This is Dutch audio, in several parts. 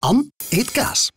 Anne eet kaas.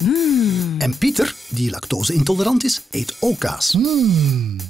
En Pieter, die lactose-intolerant is, eet ook kaas.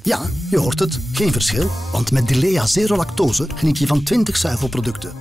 Ja, je hoort het. Geen verschil. Want met Dilea Zero Lactose geniet je van 20 zuivelproducten.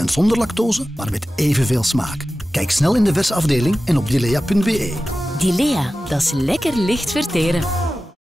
100% zonder lactose, maar met evenveel smaak. Kijk snel in de versafdeling en op dilea.be. Dilea, dat is lekker licht verteren.